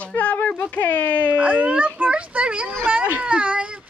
fresh flower bouquet. Ala, first time in my life.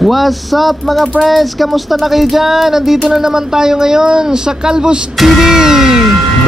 What's up mga friends? Kamusta na kayo dyan? Nandito na naman tayo ngayon sa Calvos TV!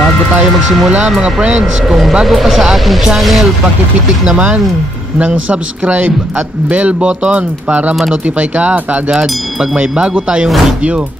Bago tayo magsimula mga friends, kung bago ka sa aking channel, pakipitik naman ng subscribe at bell button para ma-notify ka kaagad pag may bago tayong video.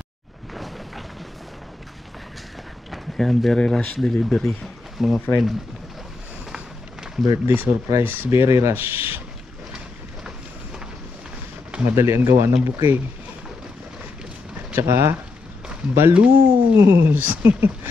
Ayan, very rush delivery mga friend. Birthday surprise, very rush. Madali ang gawa ng bouquet. Tsaka balloons.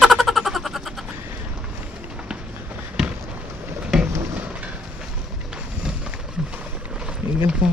Ayan po.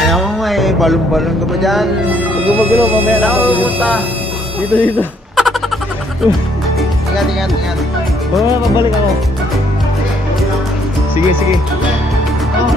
Ayaw mo eh, balong-balong ka pa dyan. Huwag ka magulo, mamaya na. Ka pupunta? Dito, dito. Ingat, ingat, ingat. Mamaya, pabalik ako. Sige, sige. Oh,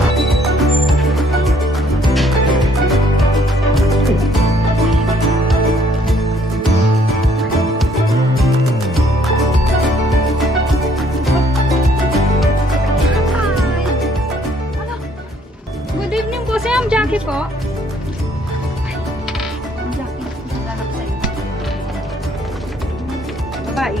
Babae.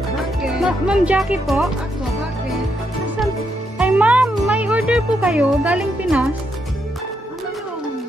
Bakit? Ma Ma'am Jackie po. Ako, bakit? Asan? Ay ma'am, may order po kayo galing Pinas. Ano yun?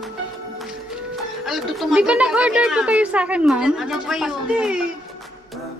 Alam, Di tutumagal ba nag-order po kayo sa akin ma'am? Ano ba yun? Hindi.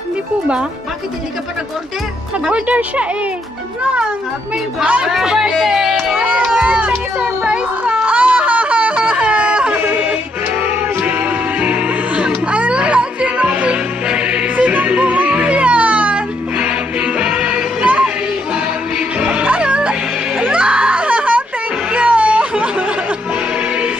Hindi po ba? Bakit hindi ka pa nag-order? Nag-order siya eh. Lang. May Happy birthday! Happy birthday! Surprise po! Ay,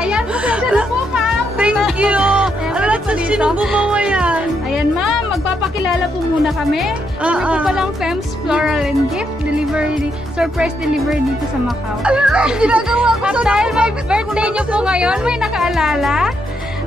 Ayan, pasensya na po ma'am. Thank you. Ayan, Ala, pwede po sa dito. sino gumawa yan? Ayan ma'am, magpapakilala po muna kami. Kami po Ah, palang Fems Floral and Gift Delivery, surprise delivery dito sa Macau. Ala, ginagawa ko At sa dahil may birthday niyo po ngayon, may nakaalala.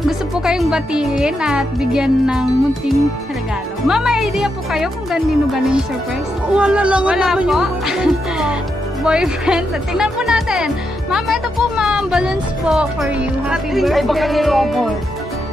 Gusto po kayong batiin at bigyan ng munting regalo. Ma'am, may idea po kayo kung ganino galing surprise? Wala lang Wala naman po. yung boyfriend ko. Boyfriend. Tingnan po natin. Ma'am, ito po ma'am, balloons po for you. Happy birthday. Ay, baka ni Robert.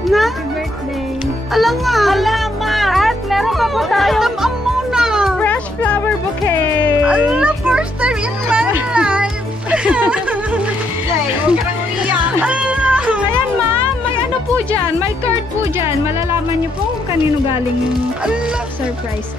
Na? Happy birthday. Ala nga. Ala, ma. At meron pa po tayo Tamam muna. fresh flower bouquet. Ala, first time in my life. Jay, huwag ka nang umiyak. Ala. Ayan ma'am, may ano po dyan, may card po dyan. Malalaman niyo po kung kanino galing yung Ala, surprise.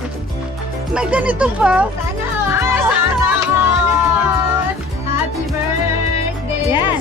may ganito pa. Ay, sana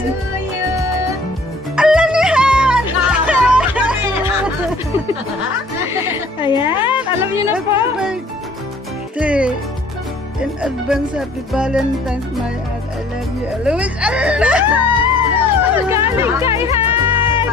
Yan. to you. Ala, nihan. Ayan, alam niyo na po. birthday. In advance, happy Valentine's, my heart. I love you always. Allah! Galing kay Han!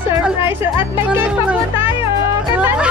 Surprise! At may cake pa po tayo! Kanta na!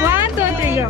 One, two, three, go!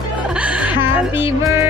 Happy birthday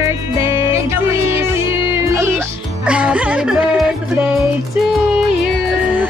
Happy birthday to you!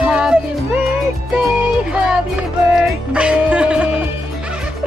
Happy birthday! Happy birthday!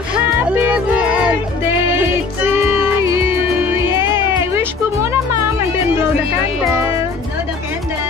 Happy birthday to you! Yay! Wish po muna, ma'am, and then blow the candle. Blow the candle.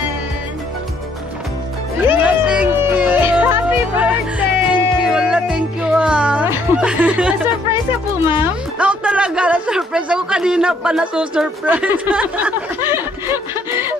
Allah, thank you. Happy birthday! Thank you. Allah, thank you ah. Na-surprise po, ma'am? Ako talaga na-surprise ako kanina pa na-surprise.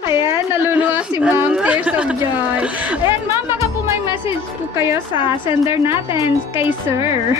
Ayan, naluluwa si ma'am. Tears of joy. Ayan, ma'am, baka po may message po kayo sa sender natin kay sir.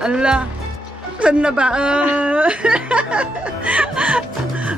Allah. Saan na ba? Ah,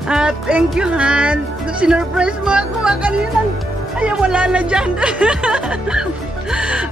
Ah, thank you, Han. Sinurprise mo ako ah, kanina. Ay, wala na dyan.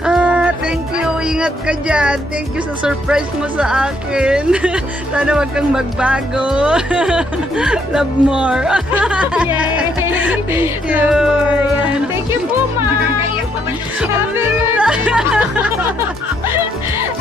ah, thank you. Ingat ka dyan. Thank you sa surprise mo sa akin. Sana wag kang magbago. Love more. Yay! Thank you. Ayan. Thank you po, ma'am. Happy birthday!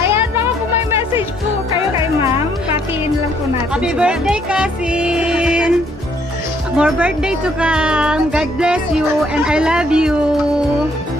Ayan, baka po may message po kayo kay ma'am. Patiin lang po natin. Happy birthday, cousin. More birthday to come. God bless you and I love you.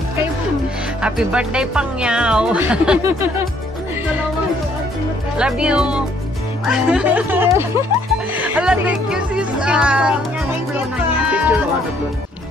Happy birthday, Pangyaw! Love you! Allah, thank you, sis. Ah, Picture, picture,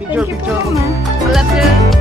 Thank you po, picture. ma'am. Love you.